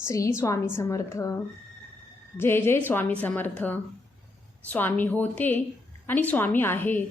श्री स्वामी समर्थ. जय जय स्वामी समर्थ. स्वामी होते आणि स्वामी आहेत.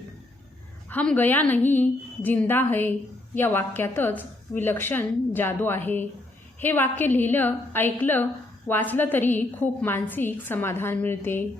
हम गया नाही जिंदा है या वाक्यातच विलक्षण जादू आहे. हे वाक्य लिहिलं ऐकलं वाचलं तरी खूप मानसिक समाधान मिळते.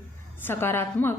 सकारात्मक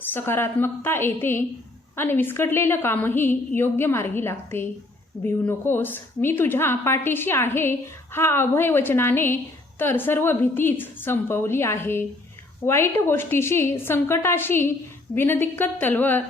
सकारात्मकता येते आणि विस्कटलेलं कामही योग्य मार्गी लागते. भिवू नकोस. मी तुझ्या पाठीशी आहे. हा अभय वचनाने तर सर्व भीतीच संपवली आहे. वाईट गोष्टीशी संकटाशी बिनदिक्कत तलवार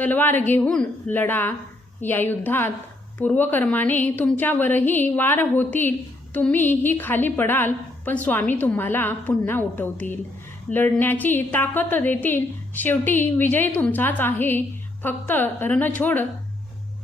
तलवार घेऊन लढा. या युद्धात पूर्वकर्माने तुमच्यावरही वार होतील. तुम्हीही खाली पडाल पण स्वामी तुम्हाला पुन्हा उठवतील. लढण्याची ताकद देतील. शेवटी विजय तुमचाच आहे. फक्त रणछोड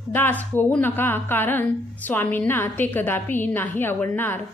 दास होऊ नका कारण स्वामींना ते कदापि नाही आवडणार.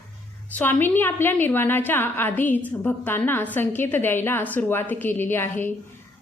स्वामींनी आपल्या निर्वाणाच्या आधीच भक्तांना संकेत द्यायला सुरुवात केलेली आहे.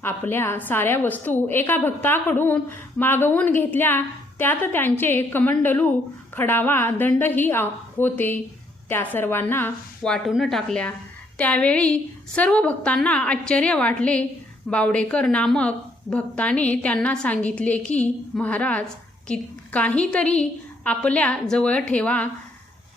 आपल्या साऱ्या वस्तू एका भक्ताकडून मागवून घेतल्या त्यात त्यांचे कमंडलू खडावा दंडही होते. त्या सर्वांना वाटून टाकल्या. त्यावेळी सर्व भक्तांना आश्चर्य वाटले. बावडेकर नामक भक्ताने त्यांना सांगितले की महाराज की काहीतरी आपल्या जवळ ठेवा.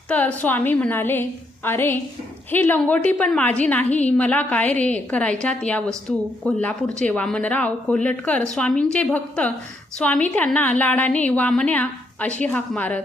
तर स्वामी म्हणाले अरे ही लंगोटी पण माझी नाही. मला काय रे करायच्यात या वस्तू? कोल्हापूरचे वामनराव कोल्हटकर स्वामींचे भक्त. स्वामी त्यांना लाडाने वामन्या अशी हाक मारत.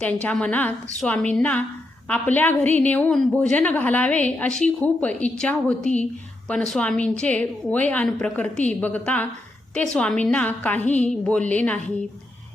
त्यांच्या मनात स्वामींना आपल्या घरी नेऊन भोजन घालावे अशी खूप इच्छा होती. पण स्वामींचे वय आणि प्रकृती बघता ते स्वामींना काही बोलले नाहीत.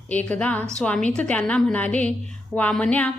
एकदा स्वामीच त्यांना म्हणाले वामन्या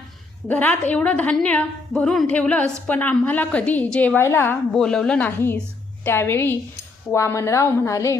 घरात एवढं धान्य भरून ठेवलंस पण आम्हाला कधी जेवायला बोलवलं नाहीस. त्यावेळी वामनराव म्हणाले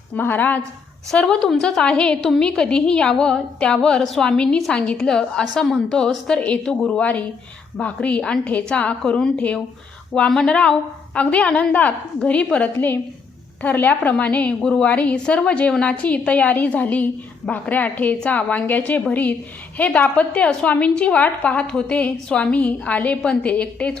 महाराज सर्व तुमचंच आहे तुम्ही कधीही यावं त्यावर स्वामींनी सांगितलं असं म्हणतोस तर येतो गुरुवारी. भाकरी आणि ठेचा करून ठेव. वामनराव अगदी आनंदात घरी परतले. ठरल्याप्रमाणे गुरुवारी सर्व जेवणाची तयारी झाली. भाकऱ्या ठेचा वांग्याचे भरीत हे दापत्य स्वामींची वाट पाहत होते. स्वामी आले पण ते एकटेच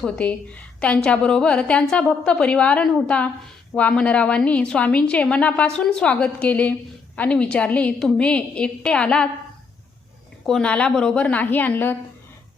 होते. त्यांच्याबरोबर त्यांचा भक्त परिवारण होता. वामनरावांनी स्वामींचे मनापासून स्वागत केले आणि विचारले तुम्ही एकटे आलात? कोणाला बरोबर नाही आणलं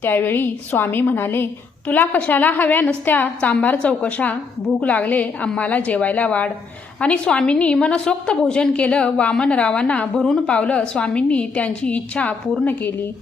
त्यावेळी स्वामी म्हणाले तुला कशाला हव्या नसत्या? चांभार चौकशा. भूक लागले आम्हाला जेवायला वाढ. आणि स्वामींनी मनसोक्त भोजन केलं वामनरावांना भरून पावलं. स्वामींनी त्यांची इच्छा पूर्ण केली.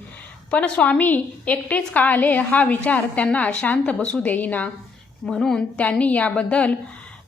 पण स्वामी एकटेच का आले? हा विचार त्यांना शांत बसू देईना. म्हणून त्यांनी याबद्दल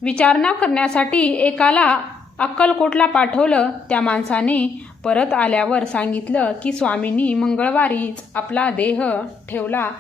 विचारणा करण्यासाठी एकाला अक्कलकोटला पाठवलं. त्या माणसाने परत आल्यावर सांगितलं की स्वामींनी मंगळवारीच आपला देह ठेवला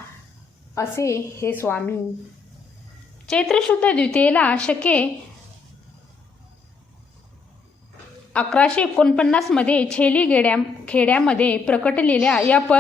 असे हे स्वामी. चैत्रशुद्ध द्वितीयेला शके अकराशे एकोणपन्नासमध्ये छेली गेड्या खेड्यामध्ये प्रकटलेल्या या प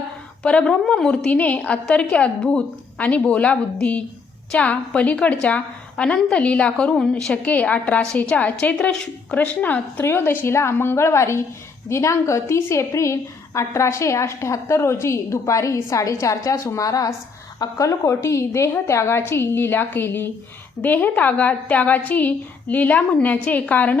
परब्रह्ममूर्तीने अतर्क्य अद्भुत आणि बोलाबुद्धीच्या पलीकडच्या अनंत लीला करून शके अठराशेच्या चैत्र कृष्ण त्रयोदशीला मंगळवारी दिनांक तीस एप्रिल अठराशे अठ्ठ्याहत्तर रोजी दुपारी साडेचारच्या सुमारास अक्कलकोटी देहत्यागाची लीला केली. देहत्यागा त्यागाची लीला म्हणण्याचे कारण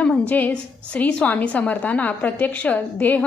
म्हणजे श्री स्वामी समर्थांना प्रत्यक्ष देह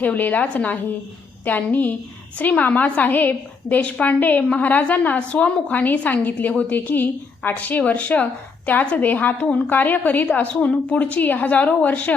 ठेवलेलाच नाही. त्यांनी श्री मामासाहेब देशपांडे महाराजांना स्वमुखाने सांगितले होते की आठशे वर्ष त्याच देहातून कार्य करीत असून पुढची हजारो वर्ष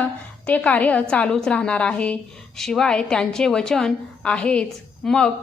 ते कार्य चालूच राहणार आहे. शिवाय त्यांचे वचन आहेच. मग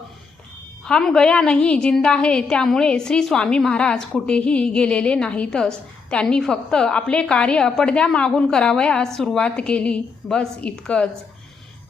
हम गया नाही जिंदा आहे त्यामुळे श्री स्वामी महाराज कुठेही गेलेले नाहीतच. त्यांनी फक्त आपले कार्य पडद्या मागून करावयास सुरुवात केली. बस इतकंच.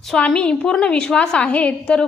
स्वामी पूर्ण विश्वास आहे तर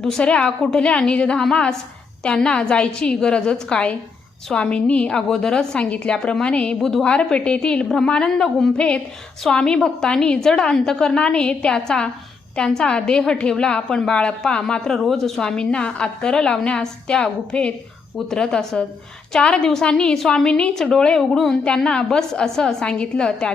दुसऱ्या कुठल्या निजधामास त्यांना जायची गरजच काय? स्वामींनी अगोदरच सांगितल्याप्रमाणे बुधवार पेठेतील ब्रह्मानंद गुंफेत स्वामी भक्तांनी जड अंतकरणाने त्याचा त्यांचा देह ठेवला. पण बाळप्पा मात्र रोज स्वामींना अत्तर लावण्यास त्या गुफेत उतरत असत. चार दिवसांनी स्वामींनीच डोळे उघडून त्यांना बस असं सांगितलं. त्या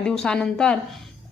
दिवसानंतर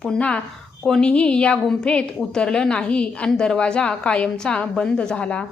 पुन्हा कोणीही या गुंफेत उतरलं नाही आणि दरवाजा कायमचा बंद झाला.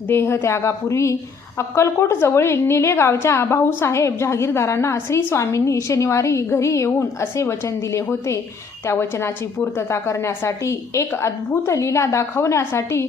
देहत्यागापूर्वी अक्कलकोट जवळील निलेगावच्या भाऊसाहेब जहागीरदारांना श्री स्वामींनी शनिवारी घरी येऊन असे वचन दिले होते. त्या वचनाची पूर्तता करण्यासाठी एक अद्भुत लीला दाखवण्यासाठी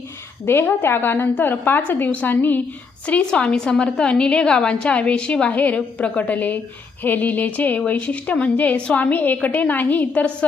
देहत्यागानंतर पाच दिवसांनी श्री स्वामी समर्थ निलेगावांच्या वेशीबाहेर प्रकटले. हे लीलेचे वैशिष्ट्य म्हणजे स्वामी एकटे नाही तर स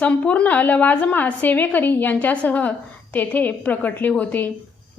संपूर्ण लवाजमा सेवेकरी यांच्यासह तेथे प्रकटले होते.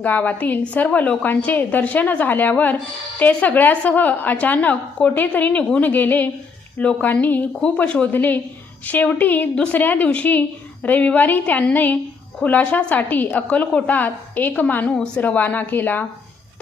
गावातील सर्व लोकांचे दर्शन झाल्यावर ते सगळ्यासह अचानक कोठेतरी निघून गेले. लोकांनी खूप शोधले. शेवटी दुसऱ्या दिवशी रविवारी त्यांनी खुलाशासाठी अक्कलकोटात एक माणूस रवाना केला.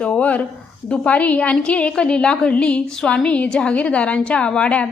तोवर दुपारी आणखी एक लीला घडली. स्वामी जहागीरदारांच्या वाड्यात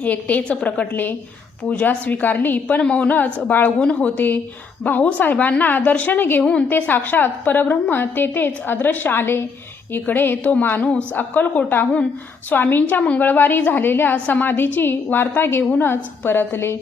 एकटेच प्रकटले. पूजा स्वीकारली पण मौनच बाळगून होते. भाऊसाहेबांना दर्शन घेऊन ते साक्षात परब्रह्म तेथेच अदृश्य आले. इकडे तो माणूस अक्कलकोटाहून स्वामींच्या मंगळवारी झालेल्या समाधीची वार्ता घेऊनच परतले.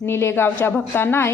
निलेगावच्या भक्तांना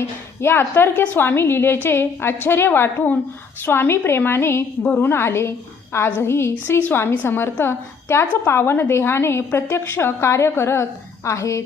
या अतर्क्य स्वामी लीलेचे आश्चर्य वाटून स्वामी प्रेमाने भरून आले. आजही श्री स्वामी समर्थ त्याच पावन देहाने प्रत्यक्ष कार्य करत आहेत.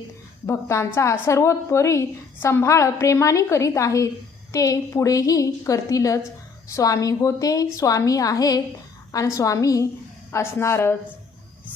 भक्तांचा सर्वोत्परी संभाळ प्रेमाने करीत आहेत ते पुढेही करतीलच. स्वामी होते स्वामी आहेत आणि स्वामी असणारच.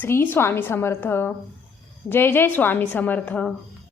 श्री स्वामी समर्थ. जय जय स्वामी समर्थ.